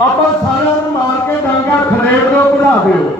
ਆਪਾਂ ਸਾਰਿਆਂ ਨੂੰ ਮਾਰ ਕੇ ਡਾਂਗਾ ਖਰੇੜ ਦਿਓ ਵਧਾ ਦਿਓ।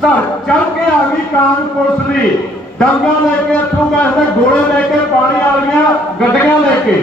ਧਰ ਚੱਲ ਕੇ ਆ ਗਈ ਕਾਂਗ ਪੁਲਿਸ ਦੀ। ਡਾਂਗਾ ਲੈ ਕੇ ਇੱਥੋਂ ਗੈਸ ਦੇ ਗੋਲੇ ਲੈ ਕੇ, ਪਾਣੀ ਵਾਲੀਆਂ ਗੱਡੀਆਂ ਲੈ ਕੇ।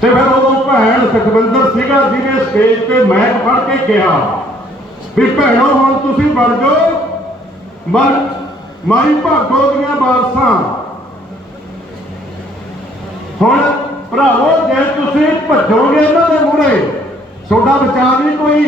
ਤੇ ਫਿਰ ਉਦੋਂ ਭੈਣ ਸੁਖਵਿੰਦਰ ਸੀਗਾ ਜਿਹਨੇ ਸਟੇਜ ਤੇ ਮੈਂ ਫੜ ਕੇ ਕਿਹਾ ਵੀ ਭੈਣੋ, ਹੁਣ ਤੁਸੀਂ ਬਣ ਜਾਓ। ਮਰ, ਮਾਈ ਭਾਗੋ ਦੀਆਂ ਵਾਰਸਾਂ ਹੁਣ ਭਰਾਵੋ, ਜੇ ਤੁਸੀਂ ਭੱਜੋਗੇ ਇਹਨਾਂ ਦੇ ਮੂਹਰੇ ਤੁਹਾਡਾ ਬਚਾਅ ਨਹੀਂ ਕੋਈ।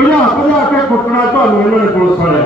ਭਜਾ ਭਜਾ ਕੇ ਕੁੱਟਣਾ ਤੁਹਾਨੂੰ ਇਹਨਾਂ ਨੇ ਪੁਲਿਸ ਵਾਲੇ।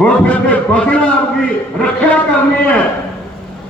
ਹੁਣ ਫਿਰ ਤੇ ਬਚਣਾ ਆਪਦੀ ਰੱਖਿਆ ਕਰਨੀ ਹੈ।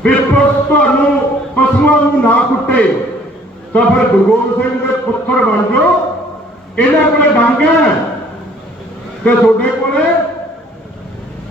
ਵੀ ਪੁਲਿਸ ਤੁਹਾਨੂੰ ਪਸ਼ੂਆਂ ਨੂੰ ਨਾ ਕੁੱਟੇ, ਤਾਂ ਫਿਰ ਗੁਰਗੋਬਿੰਦ ਸਿੰਘ ਦੇ ਪੁੱਤਰ ਬਣ ਜਾਓ। ਇਹਨਾਂ ਕੋਲੇ ਡਾਂਗਾ ਹੈ। ਤੇ ਤੁਹਾਡੇ ਕੋਲੇ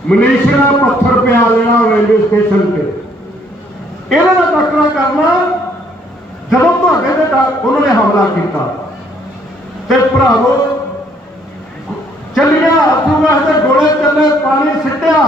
ਮਨੀਸ਼ਾ ਪੱਥਰ ਪਿਆ ਲੈਣਾ ਰੇਲਵੇ ਸਟੇਸ਼ਨ ਤੇ। ਇਹਨਾਂ ਦਾ ਟੱਕਰਾ ਕਰਨਾ। ਉਹਨਾਂ ਨੇ ਹਮਲਾ ਕੀਤਾ। ਤੇ ਭਰਾਵੋ, ਚੱਲਿਆ ਅਥੂਗਾ ਤੇ ਗੋਲੇ ਚੱਲੇ, ਪਾਣੀ ਸਿੱਟਿਆ।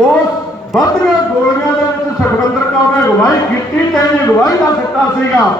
ਉਸ ਵੱਧੀਆਂ ਗੋਲੀਆਂ ਦੇ ਵਿੱਚ ਸੁਖਵਿੰਦਰ ਕੌਰ ਨੇ ਅਗਵਾਈ ਕੀਤੀ ਤੇ ਇਹ ਅਗਵਾਈ ਦਾ ਸਿੱਟਾ ਸੀਗਾ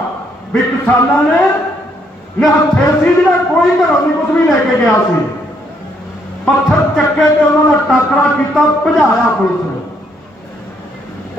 ਵੀ ਕਿਸਾਨਾਂ ਨੇ ਨਿਹੱਥੇ ਸੀ ਜਿਹੜਾ ਕੋਈ ਘਰੋਂ ਨਹੀਂ ਕੁਝ ਵੀ ਲੈ ਕੇ ਗਿਆ ਸੀ। ਪੱਥਰ ਚੱਕੇ ਤੇ ਉਹਨਾਂ ਦਾ ਟਾਕਰਾ ਕੀਤਾ, ਭਜਾਇਆ ਪੁਲਿਸ ਨੇ।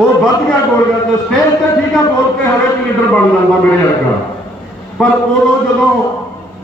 ਉਹ ਗਿਆ ਗੋਲੀਆਂ ਤੇ ਸਟੇਜ ਤੇ ਠੀਕ ਆ, ਬੋਲ ਕੇ ਹਰੇਕ ਲੀਡਰ ਬਣ ਜਾਂਦਾ ਮੇਰੇ ਵਰਗਾ। ਪਰ ਉਦੋਂ ਜਦੋਂ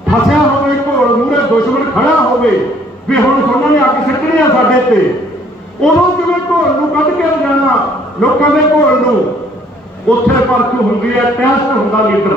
ਫਸਿਆ ਹੋਵੇ, ਘੋਲ ਮੂਰੇ ਦੁਸ਼ਮਣ ਖੜਾ ਹੋਵੇ, ਵੀ ਹੁਣ ਉਹਨਾਂ ਨੇ ਅੱਗ ਸਿੱਟਣੀ ਆ ਸਾਡੇ ਤੇ, ਉਦੋਂ ਕਿਵੇਂ ਘੋਲ ਨੂੰ ਕੱਢ ਕੇ ਲਿਜਾਣਾ ਲੋਕਾਂ ਦੇ ਘੋਲ ਨੂੰ? ਉੱਥੇ ਪਰਖ ਹੁੰਦੀ ਹੈ, ਟੈਸਟ ਹੁੰਦਾ ਲੀਡਰ।